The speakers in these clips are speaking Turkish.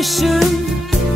Bakışın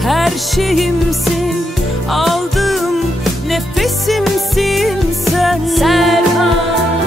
her şeyimsin. Aldığım nefesimsin sen. Serhan.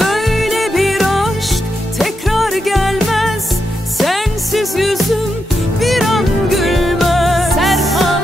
Böyle bir aşk tekrar gelmez. Sensiz yüzüm bir an gülmez. Serhan.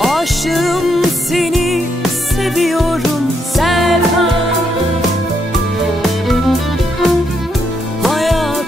Aşığım seni seviyorum.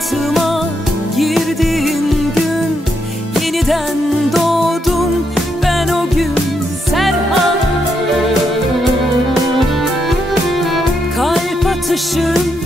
Hayatıma girdiğin gün. Yeniden doğdum ben o gün Serhan. Kalp atışım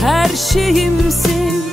her şeyimsin